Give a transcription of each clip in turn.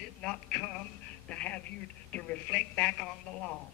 did not come to have you to reflect back on the law.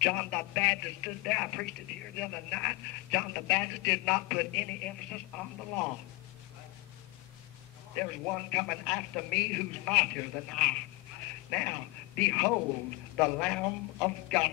John the Baptist stood there. I preached it here the other night. John the Baptist did not put any emphasis on the law. There's one coming after me who's mightier than I. Now, behold the Lamb of God.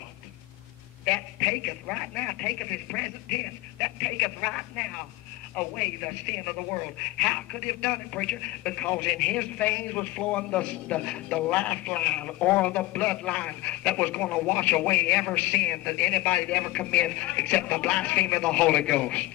That taketh right now, taketh his present tense, that taketh right now away the sin of the world. How could he have done it, preacher? Because in his veins was flowing the, the, the lifeline or the bloodline that was going to wash away every sin that anybody had ever committed except the blasphemy of the Holy Ghost.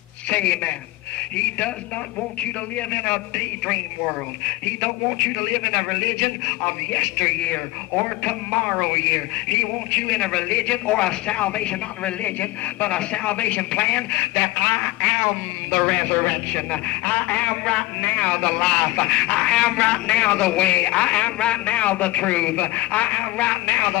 Say amen. He does not want you to live in a daydream world. He don't want you to live in a religion of yesteryear or tomorrow year. He wants you in a religion or a salvation, not religion, but a salvation plan that I am the resurrection. I am right now the life. I am right now the way. I am right now the truth. I am right now the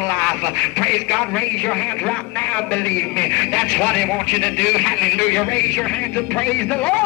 life. Praise God. Raise your hands right now believe me. That's what he wants you to do. Hallelujah. Raise your hands and praise the Lord.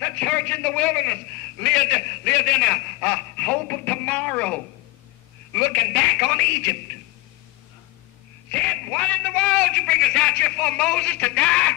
The church in the wilderness lived, lived in a, a hope of tomorrow, looking back on Egypt. Said, what in the world you bring us out here for Moses to die?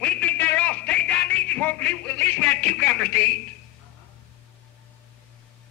We'd been better off staying down in Egypt. Well, at least we had cucumbers to eat.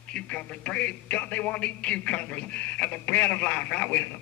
Cucumbers, praise God, they want to eat cucumbers and the bread of life right with them.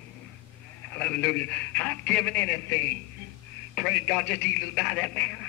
Hallelujah. I'd given anything. Praise God, just eat a little bit of that manna.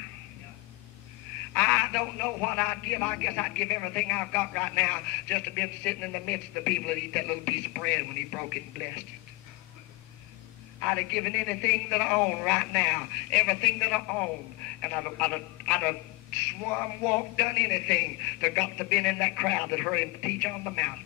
I don't know what I'd give. I guess I'd give everything I've got right now just to be sitting in the midst of the people that eat that little piece of bread when he broke it and blessed it. I'd have given anything that I own right now, everything that I own, and I'd have, I'd have, I'd have swum, walked, done anything to got to been in that crowd that heard him teach on the mountain.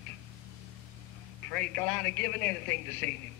Praise God, I'd have given anything to see him.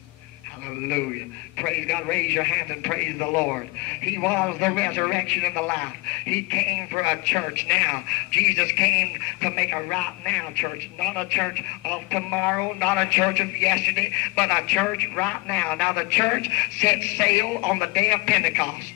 Hallelujah. Praise God. Raise your hands and praise the Lord. He was the resurrection and the life. He came for a church now. Jesus came to make a right now church. Not a church of tomorrow, not a church of yesterday, but a church right now. Now the church set sail on the day of Pentecost.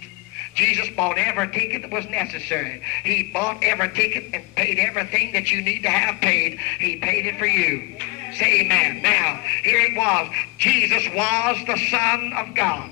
Jesus bought every ticket that was necessary. He bought every ticket and paid everything that you need to have paid. He paid it for you. Say amen. Now, here it was. Jesus was the Son of God.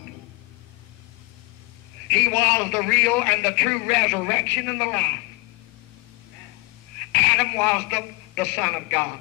He was the real and the true resurrection and the life. Adam was the, the Son of God.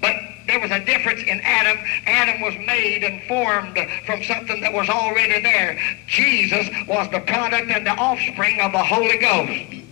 But there was a difference in Adam. Adam was made and formed from something that was already there. Jesus was the product and the offspring of the Holy Ghost.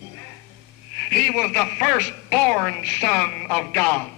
He was the firstborn Son of God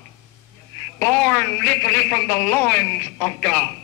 born literally from the loins of God.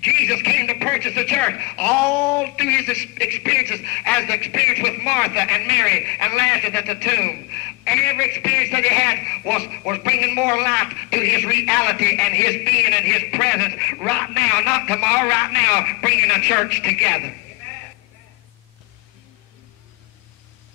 Jesus came to purchase the church all through his experiences as the experience with Martha and Mary and Lazarus at the tomb. Every experience that he had was, was bringing more light to his reality and his being and his presence right now, not tomorrow, right now, bringing a church together.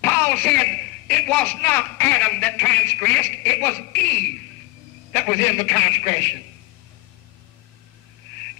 Paul said, it was not Adam that transgressed, it was Eve that was in the transgression.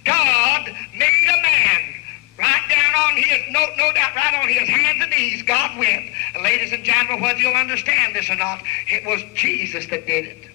God made a man right down on his, no, no doubt, right on his hands and knees, God went. And ladies and gentlemen, whether you'll understand this or not, it was Jesus that did it.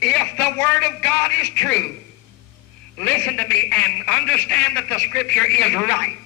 If the Word of God is true, listen to me and understand that the Scripture is right.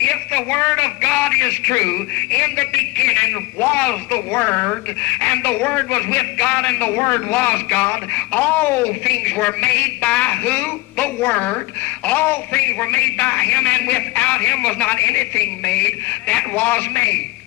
If the Word of God is true, in the beginning was the Word, and the Word was with God, and the Word was God. All things were made by who? The Word. All things were made by Him, and without Him was not anything made that was made.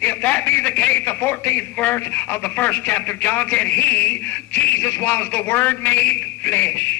If that be the case, the 14th verse of the first chapter of John said, He, Jesus, was the Word made flesh.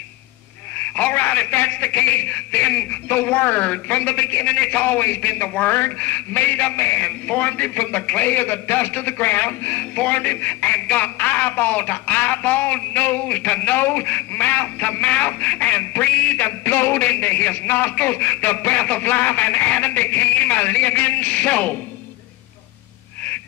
All right, if that's the case, then the Word, from the beginning, it's always been the Word, made a man, formed him from the clay or the dust of the ground, formed him, and got eyeball to eyeball, nose to nose, mouth to mouth, and breathed and blowed into his nostrils the breath of life, and Adam became a living soul.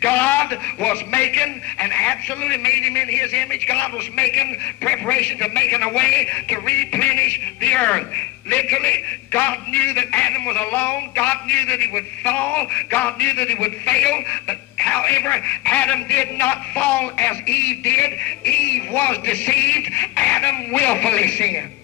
God was making and absolutely made him in his image. God was making preparation to making a way to replenish the earth. Literally, God knew that Adam was alone. God knew that he would fall. God knew that he would fail. But however, Adam did not fall as Eve did. Eve was deceived. Adam willfully sinned.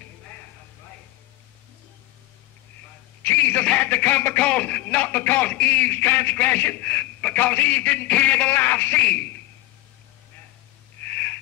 Jesus had to come because, not because Eve's transgression, because Eve didn't carry the life seed.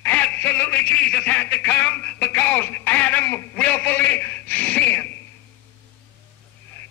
Absolutely, Jesus had to come because Adam willfully sinned.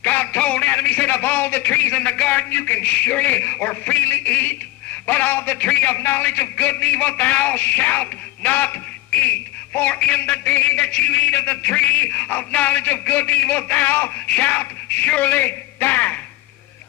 God told Adam, he said, of all the trees in the garden you can surely or freely eat, but of the tree of knowledge of good and evil thou shalt not eat. For in the day that you eat of the tree of knowledge of good and evil, thou shalt surely die.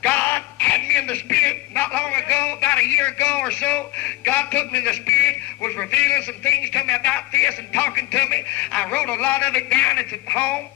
God had me in the spirit not long ago, about a year ago or so. God took me in the spirit, was revealing some things to me about this and talking to me. I wrote a lot of it down at home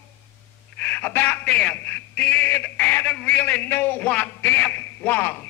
about death. Did Adam really know what death was?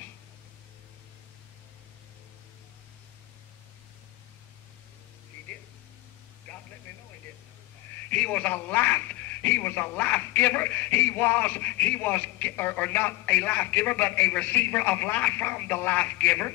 He was a life. He was a life giver. He was, he was, or, or not a life giver, but a receiver of life from the life giver.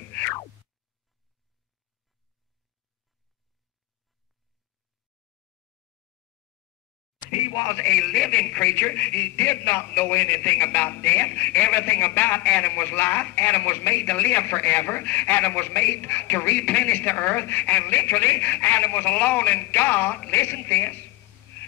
He was a living creature. He did not know anything about death. Everything about Adam was life. Adam was made to live forever. Adam was made to replenish the earth. And literally, Adam was alone in God, listen to this,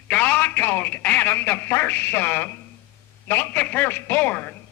God caused Adam the first son, not the firstborn,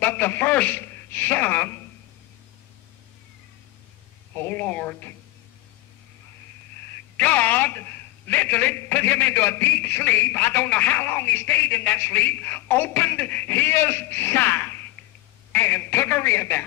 but the first son. Oh Lord. God literally put him into a deep sleep. I don't know how long he stayed in that sleep. Opened his side and took a rib out.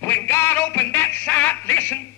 When God opened that side, listen,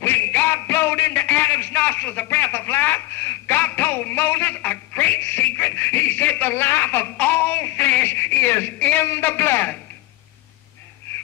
when God blowed into Adam's nostrils the breath of life, God told Moses a great secret. He said the life of all flesh is in the blood.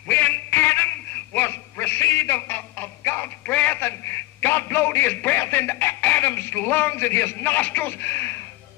When Adam was received of, of, of God's breath and God blowed his breath into Adam's lungs and his nostrils,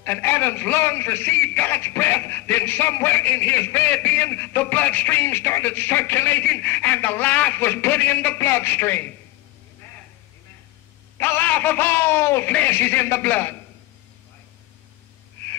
and Adam's lungs received God's breath, then somewhere in his very being, the bloodstream started circulating and the life was put in the bloodstream. Life of all flesh is in the blood.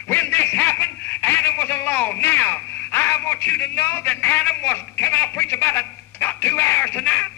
When this happened, Adam was alone. Now, I want you to know that Adam was, can I preach about, a, about two hours tonight?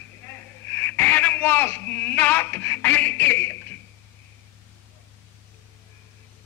Adam was not an idiot.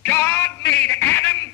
God made Adam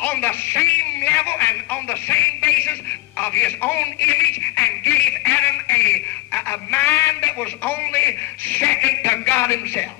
on the same level and on the same basis of his own image and gave Adam a, a, mind that was only second to God himself.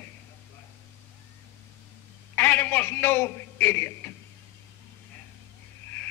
Adam was no idiot.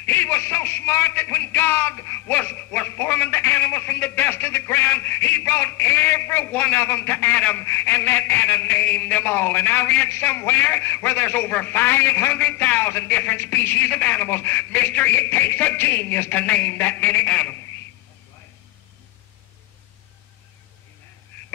He was so smart that when God was, was forming the animals from the dust of the ground, he brought every one of them to Adam and let Adam name them all. And I read somewhere where there's over 500,000 different species of animals. Mister, it takes a genius to name that many animals.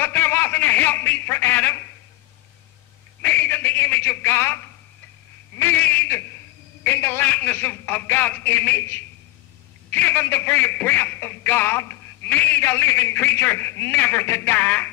But there wasn't a helpmeet for Adam, made in the image of God, made in the likeness of, of God's image, given the very breath of God, made a living creature never to die,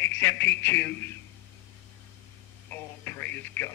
except he choose. Oh, praise God.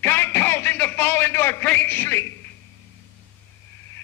God caused him to fall into a great sleep.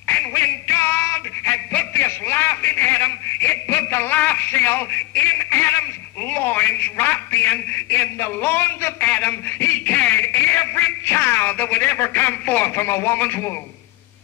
And when God had put this life in Adam, it put the life cell in Adam's loins right then. In the loins of Adam, he carried every child that would ever come forth from a woman's womb.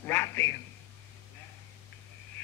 Right then.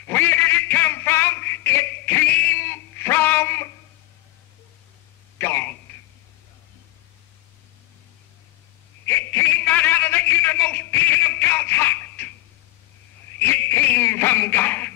Where did it come from? It came from God. It came right out of the innermost being of God's heart. It came from God.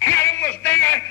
Adam was there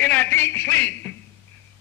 in a deep sleep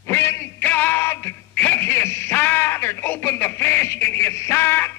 when God cut his side and opened the flesh in his side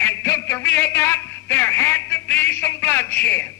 and took the rib out, there had to be some bloodshed.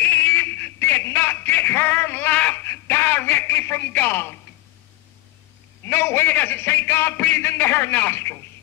Eve did not get her life directly from God. Nowhere does it say God breathed into her nostrils.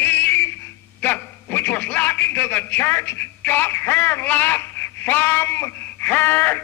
Eve, the, which was likened to the church, got her life from her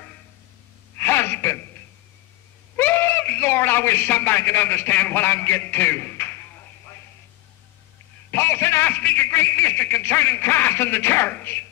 husband. Woo, Lord, I wish somebody could understand what I'm getting to. Paul said, I speak a great mystery concerning Christ and the church.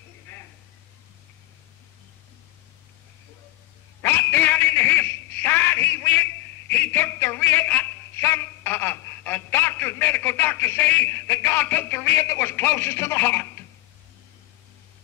Right down into his side he went. He took the rib. Uh, some uh, uh, doctors, medical doctors say that God took the rib that was closest to the heart.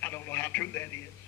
I don't know how true that is.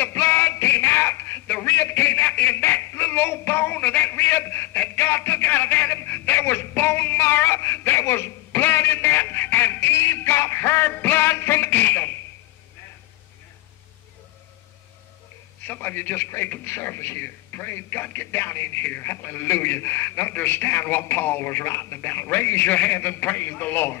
Was writing about. Raise your hand and praise the Lord.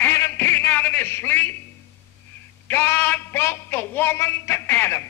Adam came out of his sleep. God brought the woman to Adam.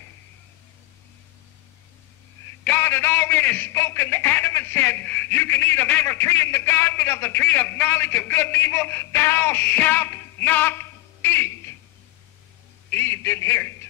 God had already spoken to Adam and said, You can eat of every tree in the garden, but of the tree of knowledge of good and evil, thou shalt not eat. Eve didn't hear it.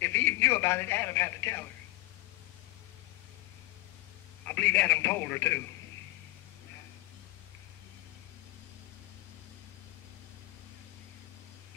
If Eve knew about it, Adam had to tell her. I believe Adam told her too.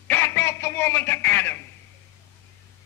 God brought the woman to Adam.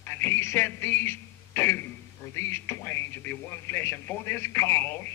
And he said, These two, or these twain, shall be one flesh. And for this cause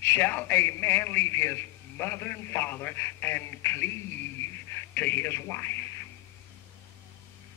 shall a man leave his mother and father and cleave to his wife.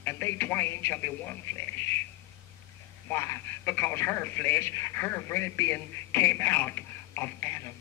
And they twain shall be one flesh. Why? Because her flesh, her very being came out of Adam.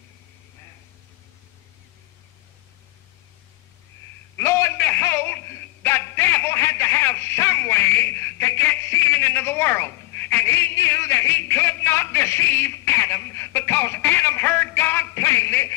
Lo and behold, the devil had to have some way to get sin into the world. And he knew that he could not deceive Adam because Adam heard God plainly,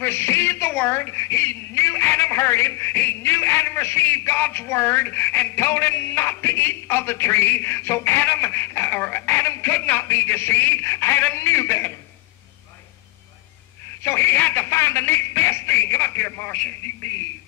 received the word. He knew Adam heard him. He knew Adam received God's word and told him not to eat of the tree. So Adam, uh, or Adam could not be deceived. Adam knew better. So he had to find the next best thing. Come up here, Marcia. You be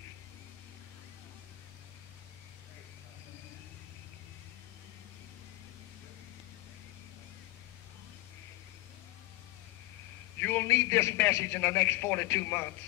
You'll need this message in the next 42 months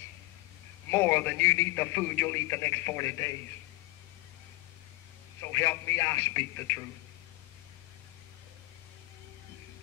more than you need the food you'll eat the next 40 days. So help me, I speak the truth.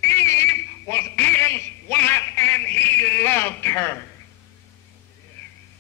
Eve was Adam's wife and he loved her.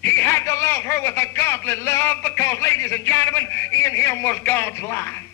He had to love her with a godly love because, ladies and gentlemen, in him was God's life.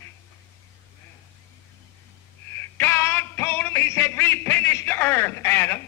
God told him, he said, replenish the earth, Adam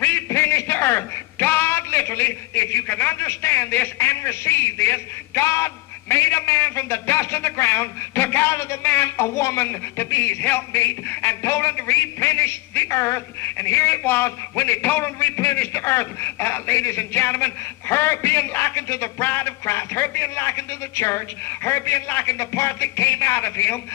replenish the earth. God literally, if you can understand this and receive this, God made a man from the dust of the ground, took out of the man a woman to be his helpmeet, and told him to replenish the earth. And here it was, when he told him to replenish the earth, uh, ladies and gentlemen, her being likened to the bride of Christ, her being likened to the church, her being likened to the part that came out of him,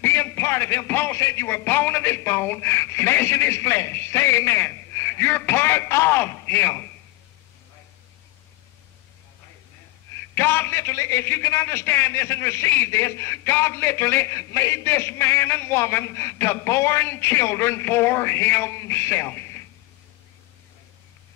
being part of him. Paul said, you were bone of his bone, flesh of his flesh. Say amen. You're part of him. God literally, if you can understand this and receive this, God literally made this man and woman to born children for himself.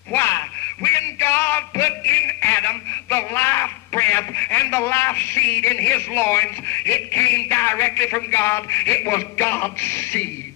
Why? When God put in Adam the life breath and the life seed in his loins, it came directly from God. It was God's seed.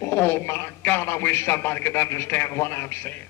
Oh my God, I wish somebody could understand what I'm saying.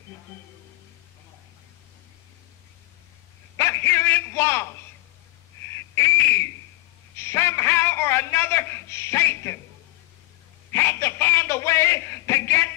But here it was. Eve, somehow or another, Satan had to find a way to get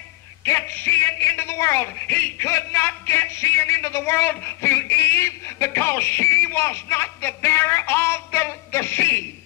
get sin into the world. He could not get sin into the world through Eve because she was not the bearer of the, the seed.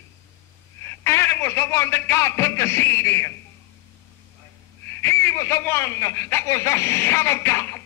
Adam was the one that God put the seed in. He was the one that was the Son of God.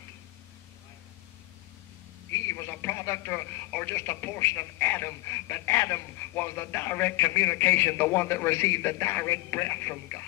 Eve was a product or, or just a portion of Adam, but Adam was the direct communication, the one that received the direct breath from God.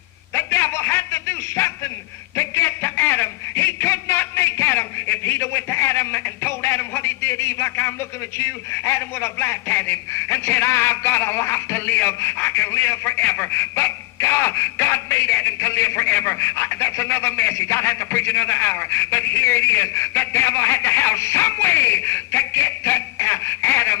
The devil had to do something to get to Adam. He could not make Adam. If he'd have went to Adam and told Adam what he did, Eve, like I'm looking at you, Adam would have laughed at him and said, I've got a life to live. I can live forever. But God, God made Adam to live forever. I, that's another message. I'd have to preach another hour. But here it is. The devil had to have some way to get to uh, Adam.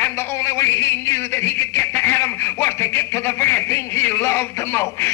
And the only way he knew that he could get to Adam was to get to the very thing he loved the most.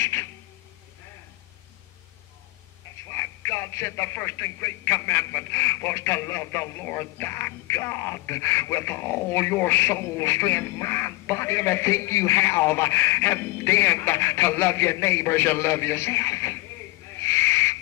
God said the first and great commandment was to love the Lord thy God with all your soul, strength, mind, body, everything you have, and then to love your neighbors, you love yourself.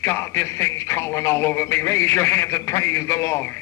God, this thing's crawling all over me. Raise your hands and praise the Lord.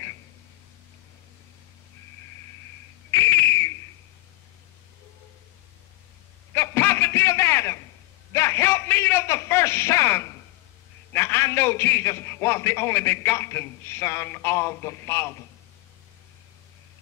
Eve, the property of Adam, the helpmeet of the first son, now, I know Jesus was the only begotten Son of the Father.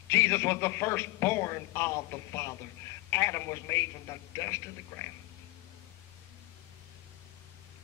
Jesus was the firstborn of the Father. Adam was made from the dust of the ground.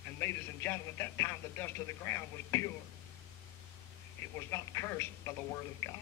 And ladies and gentlemen, at that time, the dust of the ground was pure. It was not cursed by the Word of God.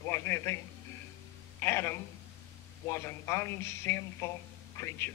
It wasn't anything. Adam was an unsinful creature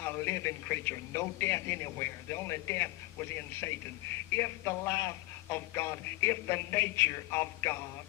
a living creature, no death anywhere. The only death was in Satan. If the life of God, if the nature of God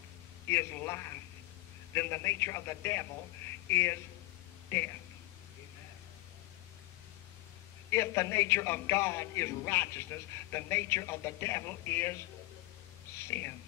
is life, then the nature of the devil is death. If the nature of God is righteousness, the nature of the devil is sin,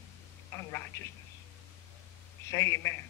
unrighteousness. Say amen.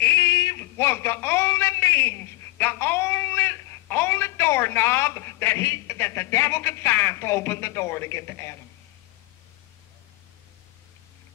Eve was the only means the only only doorknob that he that the devil could find to open the door to get to Adam.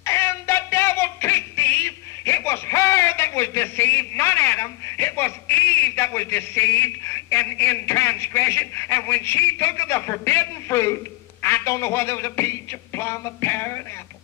And the devil tricked Eve. It was her that was deceived, not Adam. It was Eve that was deceived in, in transgression. And when she took of the forbidden fruit, I don't know whether it was a peach, a plum, a pear, an apple.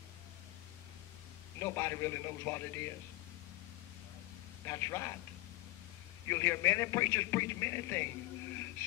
Nobody really knows what it is. That's right. You'll hear many preachers preach many things.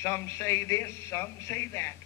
Some say this, some say that.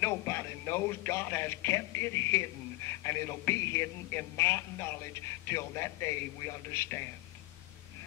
Nobody knows God has kept it hidden, and it'll be hidden in my knowledge till that day we understand.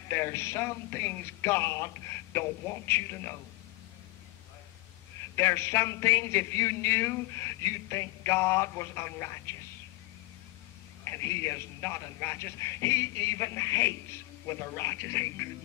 There's some things God don't want you to know. There's some things, if you knew, you'd think God was unrighteous. And he is not unrighteous. He even hates with a righteous hatred.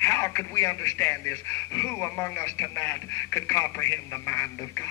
How could we understand this? Who among us tonight could comprehend the mind of God?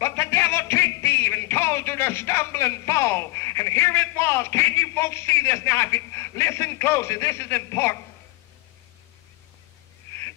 But the devil tricked Eve and caused her to stumble and fall. And here it was. Can you folks see this now? If you listen closely, this is important.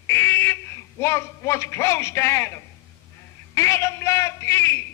Eve was, was close to Adam. Adam loved Eve.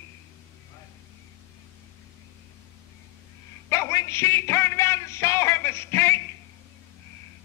But when she turned around and saw her mistake,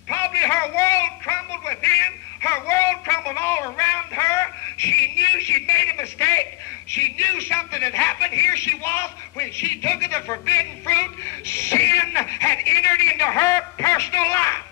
probably her world crumbled within. Her world crumbled all around her. She knew she'd made a mistake. She knew something had happened. Here she was when she took of the forbidden fruit. Sin had entered into her personal life.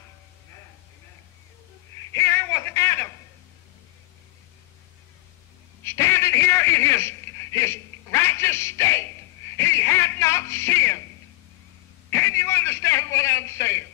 Here was Adam standing here in his, his righteous state. He had not sinned. Can you understand what I'm saying?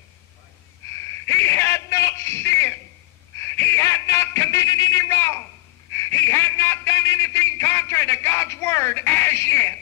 to God's word as yet.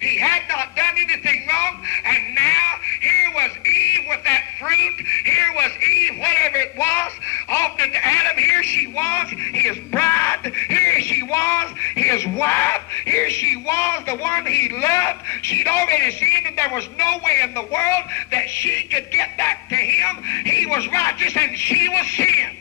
He had not done anything wrong, and now here was Eve with that fruit. Here was Eve, whatever it was, offered to Adam. Here she was, his bride. Here she was, his wife. Here she was, the one he loved. She'd already sinned, and there was no way in the world that she could get back to him. He was righteous, and she was sin.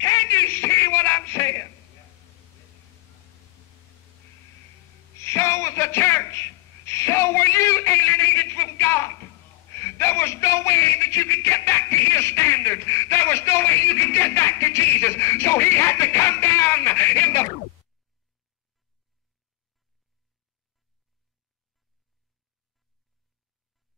Can you see what I'm saying? So was the church. So were you alienated from God. There was no way that you could get back to his standards. There was no way you could get back to Jesus. So he had to come down in the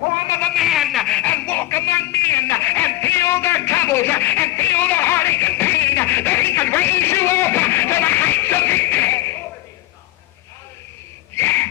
form of a man and walk among men and feel their troubles and feel their heartache and pain that he can raise you up to the heights of victory. Yes.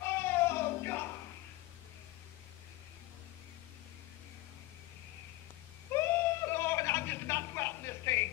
Oh, God. Oh, Lord, I'm just about to out in this thing.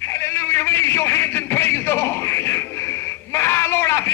Hallelujah. Raise your hands and praise the Lord.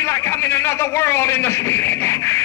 Like I'm in another world in the Spirit.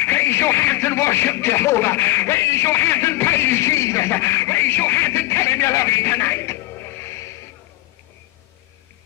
Raise your hands and worship Jehovah. Raise your hands and praise Jesus. Raise your hands and tell him you love him tonight.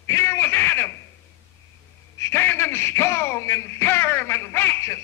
Here was Adam, standing strong and firm and righteous.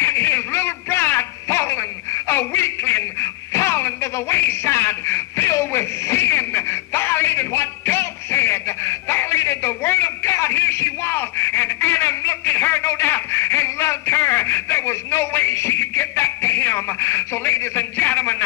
And his little bride fallen, a weakling, fallen to the wayside, filled with sin, violated what God said, violated the word of God. Here she was, and Adam looked at her, no doubt, and loved her. There was no way she could get back to him. So, ladies and gentlemen,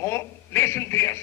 oh, listen to this.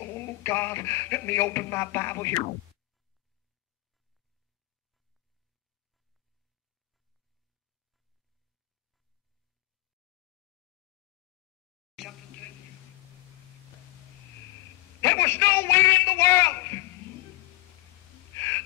Oh, God, let me open my Bible here. Was no way in the world,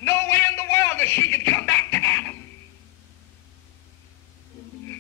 no way in the world that she could come back to Adam.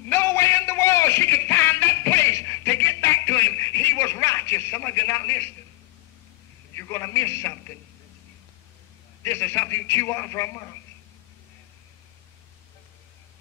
No way in the world she could find that place to get back to him. He was righteous. Some of you not listening. You're going to miss something. This is something you chew on for a month.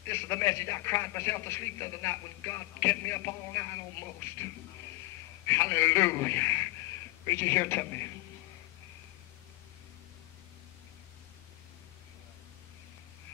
This is the message I cried myself to sleep the other night when God kept me up all night almost. Hallelujah. Read you here to me.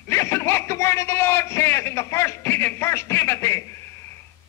Listen what the word of the Lord says in the first in First Timothy,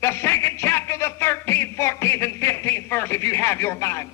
the second chapter, the 13th, 14th, and 15th verse, if you have your Bibles.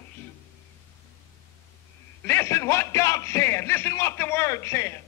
Listen what God said. Listen what the word said.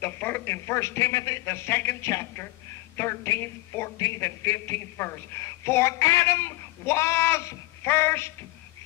The first, in First Timothy, the second chapter, 13th, 14th, and 15th verse. For Adam was first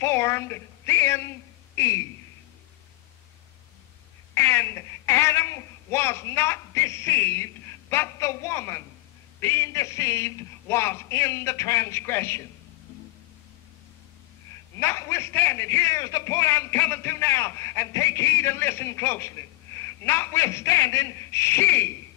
formed, then Eve. And Adam was not deceived, but the woman, being deceived, was in the transgression. Notwithstanding, here's the point I'm coming to now, and take heed and listen closely. Notwithstanding, she,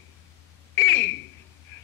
Eve,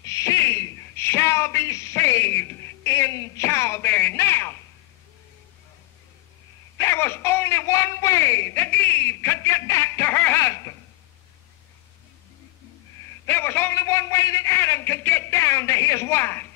she shall be saved in childbearing. Now, there was only one way that Eve could get back to her husband. There was only one way that Adam could get down to his wife.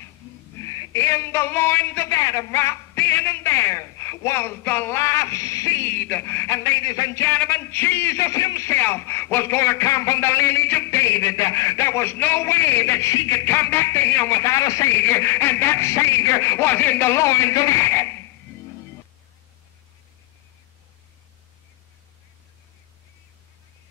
In the loins of Adam, right then and there, was the life seed. And ladies and gentlemen, Jesus himself was going to come from the lineage of David. There was no way that she could come back to him without a Savior, and that Savior was in the loins of Adam.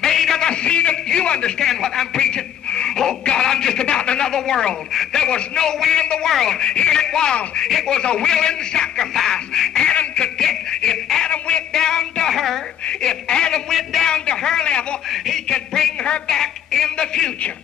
Made of the seed of you understand what I'm preaching. Oh God, I'm just about in another world. There was no way in the world. Here it was. It was a willing sacrifice. Adam could get, if Adam Adam went down to her, if Adam went down to her level, he could bring her back in the future.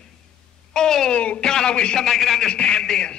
Oh, God, I wish somebody could understand this.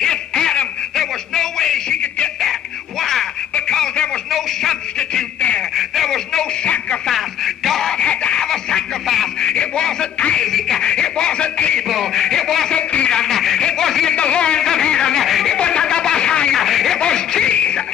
If Adam, there was no way she could get back. Why? Because there was no substitute there. There was no sacrifice. God had to have a sacrifice. It wasn't Isaac. It wasn't Abel. It wasn't Adam. It was in the loins of Adam. It was not the Messiah. It was Jesus.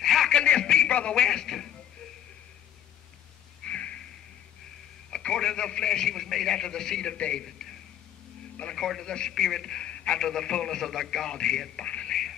How can this be, Brother West? According to the flesh, he was made after the seed of David. But according to the Spirit, after the fullness of the Godhead bodily.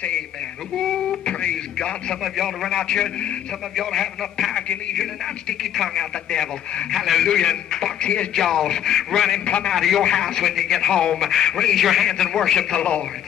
Say amen. Ooh, praise God. Some of y'all to run out here. Some of y'all have enough power to leave here tonight. Stick your tongue out the devil. Hallelujah. And box his jaws. Run him plumb out of your house when you get home. Raise your hands and worship the Lord.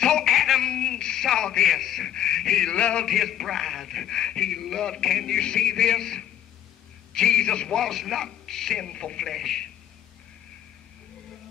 So Adam saw this. He loved his bride. He loved, can you see this? Jesus was not sinful flesh.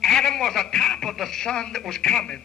Adam was a type of the son that was coming.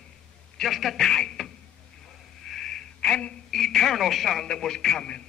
Just a type. An eternal son that was coming.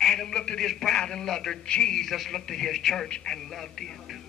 Adam looked at his bride and loved her. Jesus looked at his church and loved it.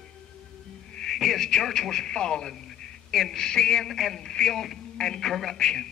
His church was fallen in sin and filth and corruption.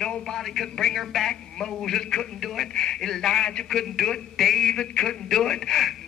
Nobody could bring her back. Moses couldn't do it. Elijah couldn't do it. David couldn't do it.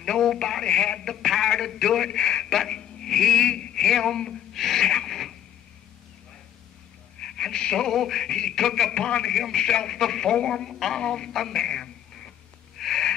Nobody had the power to do it but he himself. And so he took upon himself the form of a man.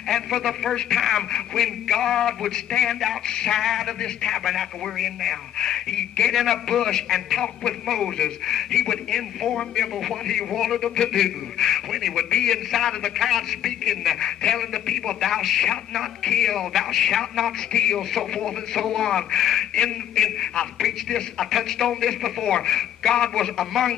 And for the first time, when God would stand outside of this tabernacle we're in now, he'd get in a bush and talk with Moses. He would inform them of what he wanted them to do. When he would be inside of the cloud speaking, telling the people, thou shalt not kill, thou shalt not steal, so forth and so on. In, in, I've preached this, I touched on this before. God was among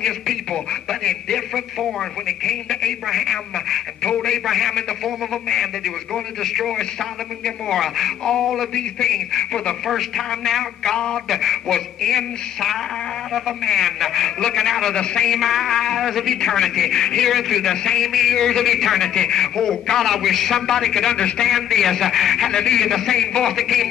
his people, but in different forms. When he came to Abraham and told Abraham in the form of a man that he was going to destroy Sodom and Gomorrah. All of these things. For the first time now, God was inside of a man, looking out of the same eyes of eternity, hearing through the same ears of eternity. Oh, God, I wish somebody could understand this. Hallelujah. The same voice that came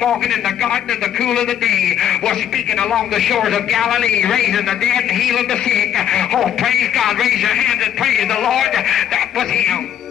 walking in the garden in the cool of the day was speaking along the shores of Galilee, raising the dead and healing the sick. Oh, praise God. Raise your hands and praise the Lord. That was him.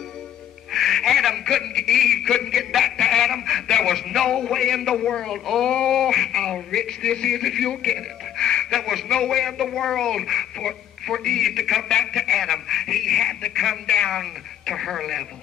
Adam couldn't, Eve couldn't get back to Adam. There was no way in the world. Oh, how rich this is if you'll get it. There was no way in the world for, for Eve to come back to Adam. He had to come down to her level.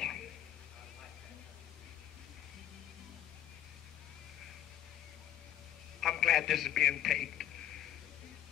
I'm glad this is being taped.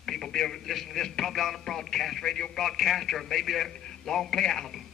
People be to to this probably on a broadcast, radio broadcast, or maybe a long play album.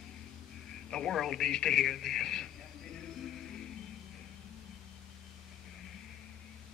The world needs to hear this.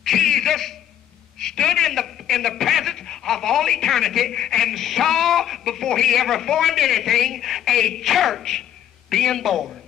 Jesus stood in the, in the presence of all eternity and saw, before he ever formed anything, a church being born.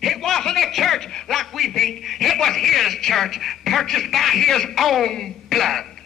It wasn't a church like we think. It was his church, purchased by his own blood.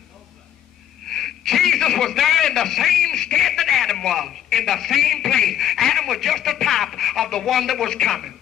Jesus was there in the same stead that Adam was, in the same place. Adam was just a type of the one that was coming.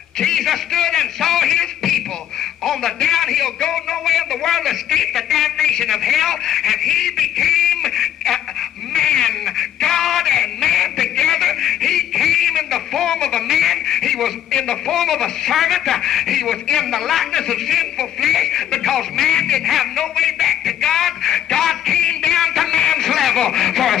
Jesus stood and saw his people on the downhill go nowhere in the world, escape the damnation of hell, and he became uh, man, God and man together. He came in the form of a man. He was in the form of a servant. Uh, he was in the likeness of sinful flesh because man didn't have no way back to God. God came down to man's level for a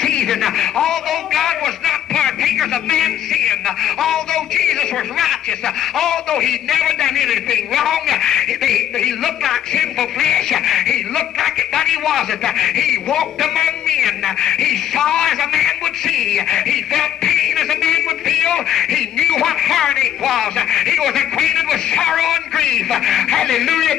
season. Although God was not partakers of man's sin, although Jesus was righteous, although he'd never done anything wrong, he, he looked like sinful flesh. He looked like it, but he wasn't. He walked among men. He saw as a man would see. He felt pain as a man would feel. He knew what heartache was. He was acquainted with sorrow and grief. Hallelujah.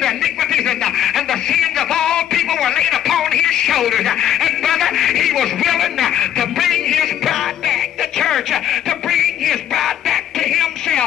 The iniquities and the, and the sins of all people were laid upon his shoulders. And brother, he was willing to bring his bride back, to church, to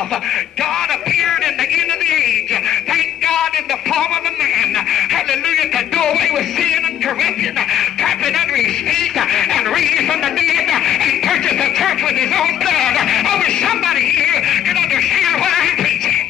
God appeared in the end of the age. Thank God in the form of a man. Hallelujah. To do away with sin and resurrection, clapping under his feet, and raised from the dead, and purchased the church with his own blood. I wish somebody here could understand what I'm preaching.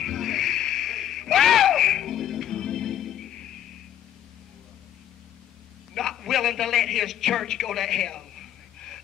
Not willing to let his church go to hell.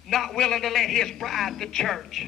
Not willing to let his bride, the church,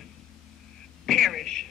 perish.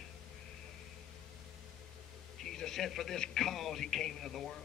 Said, For this cause he came into the world.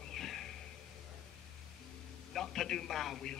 Not to do my will,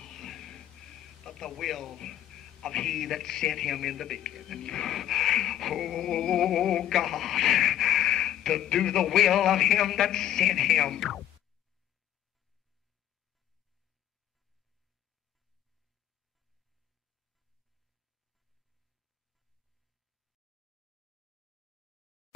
but the will of he that sent him in the beginning. Oh God, to do the will of him that sent him.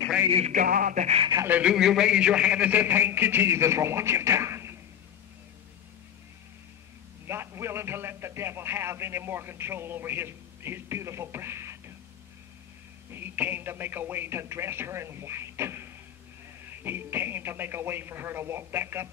Praise God. Hallelujah. Raise your hand and say, Thank you, Jesus, for what you've done. Not willing to let the devil have any more control over his, his beautiful bride. He came to make a way to dress her in white. He came to make a way for her to walk back up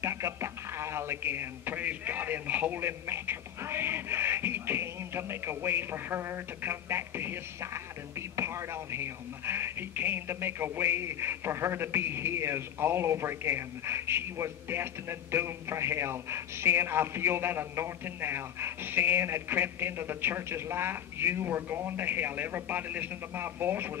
back up the aisle again. Praise God in holy matrimony. He came to make a way for her to come back to his side and be part of him. He came to make a way for her to be his all over again. She was destined and doomed for hell. Sin, I feel that anointing now. Sin had crept into the church's life. You were going to hell. Everybody listening to my voice was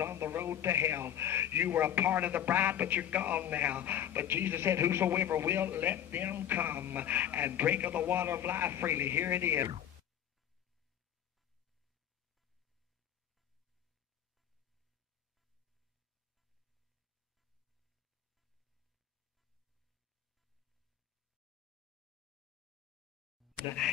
on the road to hell. You were a part of the bride, but you're gone now. But Jesus said, whosoever will, let let them come and drink of the water of life freely. Here it is.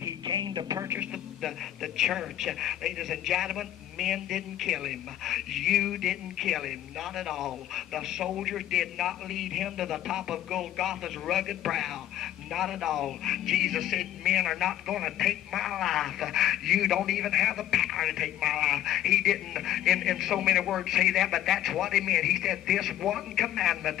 He came to purchase the, the, the church. Ladies and gentlemen, men didn't kill him. You didn't kill him. Not at all. The soldiers did not lead him to the top of Golgotha's rugged brow. Not at all. Jesus said, men are not going to take my life. You don't even have the power to take my life. He didn't, in, in so many words, say that, but that's what he meant. He said, this one commandment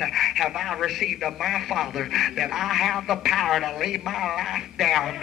have I received of my Father, that I have the power to lay my life down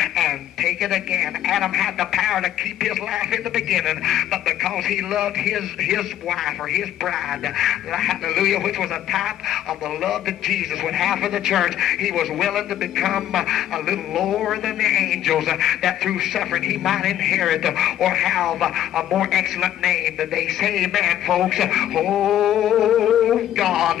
and take it again. Adam had the power to keep his life in the beginning, but because he loved his, his wife or his bride, hallelujah, which was a type of the love that Jesus would have for the church, he was willing to become a little lower than the angels uh, that through suffering he might inherit uh, or have a more excellent name that they say, amen, folks. Uh, oh, God,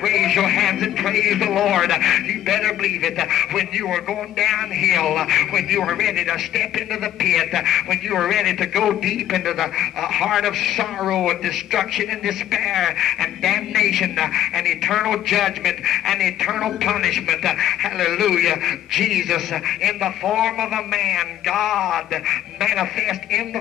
raise your hands and praise the Lord. You better believe it. When you are going downhill, when you are ready to step into the pit, when you are ready to go deep into the uh, heart of sorrow and destruction and despair and damnation and eternal judgment and eternal punishment. Hallelujah. Jesus, in the form of a man, God, manifest in the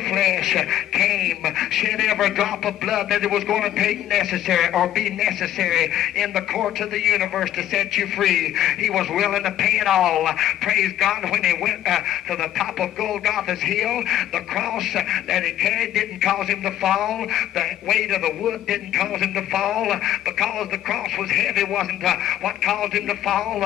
flesh, came, shed every drop of blood that it was going to take necessary or be necessary in the courts of the universe to set you free. He was willing to pay it all. Praise God when he went uh, to the top of Golgotha's hill, the cross uh, that he carried didn't cause him to fall. The weight of the wood didn't cause him to fall. Because the cross was heavy wasn't uh, what caused him to fall,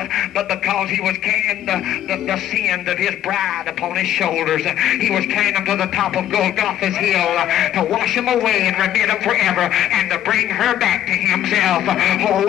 but because he was carrying the, the, the sin of his bride upon his shoulders. He was carrying them to the top of Golgotha's hill to wash them away and remit them forever and to bring her back to himself. Oh,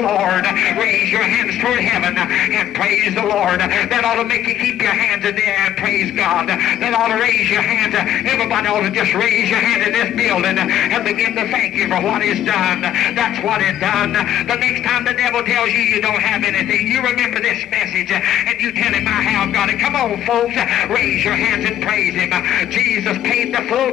Lord, raise your hands toward heaven and praise the Lord. That ought to make you keep your hands in the air and praise God. That ought to raise your hands. Everybody ought to just raise your hand in this building and begin to thank you for what he's done. That's what he's done. The next time the devil tells you you don't have anything, you remember this message and you tell him I have got it. Come on, folks. Raise your hands and praise him. Jesus paid the full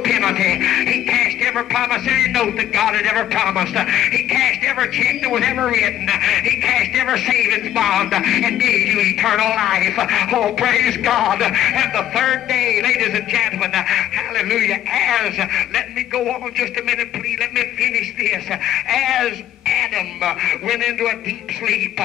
penalty. He cashed every promissory note that God had ever promised. He cashed every check that was ever written. He cashed every savings bond and gave you eternal life. Oh, praise God. And the third day, ladies and gentlemen, hallelujah, as, let me go on just a minute, please. Let me finish this. As Adam uh, went into a deep sleep,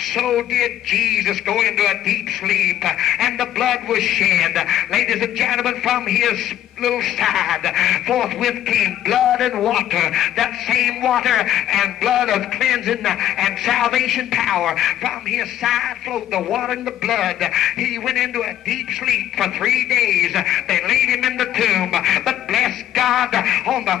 so did Jesus go into a deep sleep, and the blood was shed. Ladies and gentlemen, from his little side, forthwith came blood and water, that same water and blood of cleansing and salvation power. From his side flowed the water and the blood. He went into a deep sleep for three days. They laid him in the tomb. But bless God, on the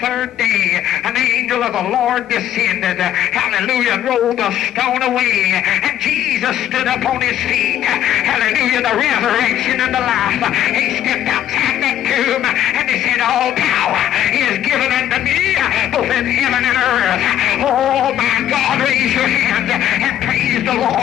third day, an angel of the Lord descended. Hallelujah, rolled the stone away. And Jesus stood up on his feet. Hallelujah, the resurrection and the life. He stepped outside that tomb and he said, All power is given unto me, both in heaven and earth. Oh, my God, raise your hands and praise the Lord.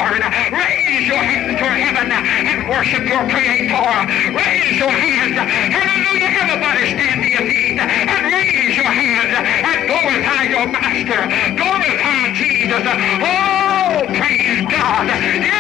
Heaven and worship your Creator. Raise your hands. Hallelujah. Everybody stand to your feet and raise your hands and glorify your Master. Glorify Jesus. Oh, praise God.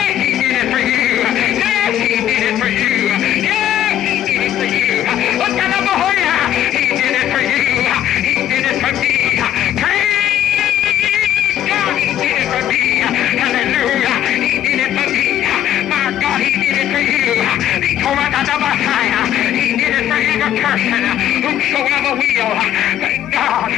Person whosoever will. Thank God.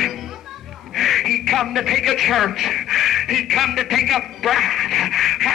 He come to take a church. He come to take a bride.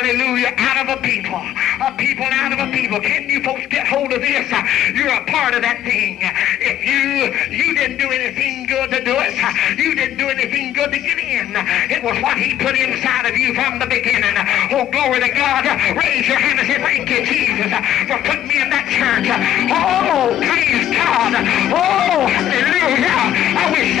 Hallelujah. Out of a people. A people out of a people. Can you folks get hold of this? You're a part of that thing. If you you didn't do anything good to do it, you didn't do anything good to get in. It was what he put inside of you from the beginning. Oh, glory to God. Raise your hand and say, thank you, Jesus, for putting me in that church. Oh, praise God. Oh, hallelujah. I wish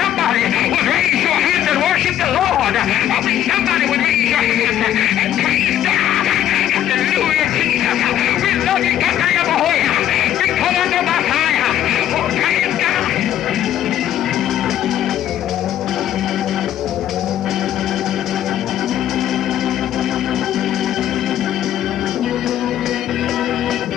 somebody would raise the Lord. I wish somebody would raise your and praise God. Hallelujah, Jesus. We love you, God. Come under my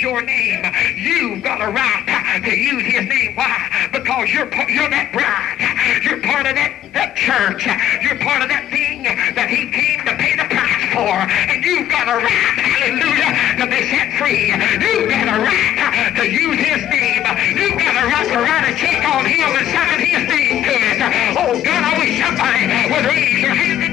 your name. You've got a right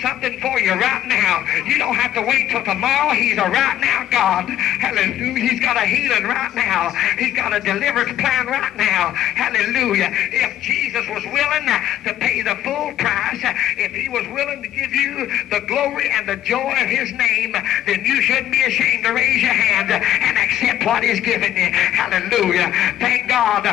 something for you right now. You don't have to wait till tomorrow. He's a right now God. Hallelujah. He's got a healing right now. He's got a deliverance plan right now. Hallelujah. If Jesus was willing uh, to pay the full price, uh, if he was willing to give you the glory and the joy of his name, then you shouldn't be ashamed to raise your hand and accept what he's given you. Hallelujah. Thank God.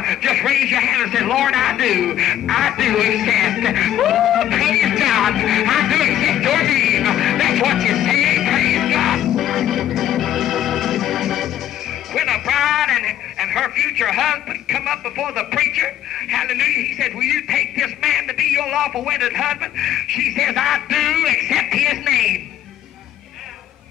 Just raise your hand and say, Lord, I do. I do accept. Woo, praise God. I do accept your name. That's what you say. Praise God. When a bride and, and her future husband come up before the preacher, hallelujah, he said, will you take this man to be your lawful wedded husband? She says, I do accept his name.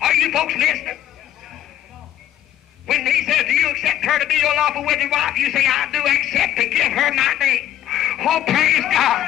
Are you folks listening? When he says, do you accept her to be your lawful wedded wife? You say, I do accept to give her my name. Oh, praise God.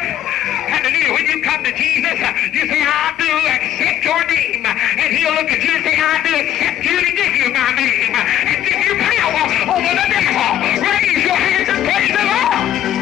Hallelujah. When you come to Jesus, you say, I do accept your name. And he'll look at you and say, I do accept you to give you my name. And give you power over the devil. Raise your hands and praise the Lord.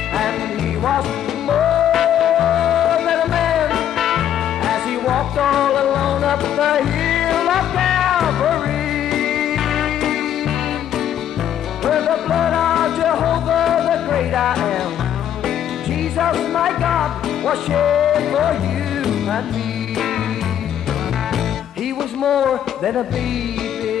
Than a baby.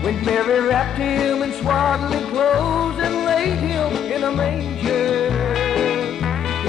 When Mary wrapped him in swaddling clothes and laid him in a manger,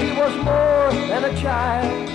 he was more than a child.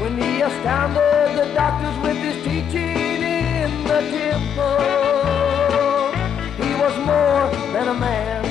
When he astounded the doctors with his teaching in the temple, he was more than a man.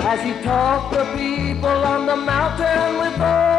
As he taught the people on the mountain with all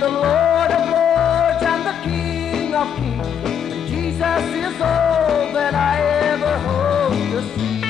the Lord of lords and the King of kings. Jesus is all that I ever hope to see.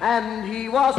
And he was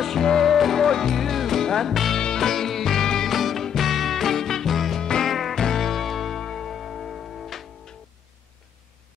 am,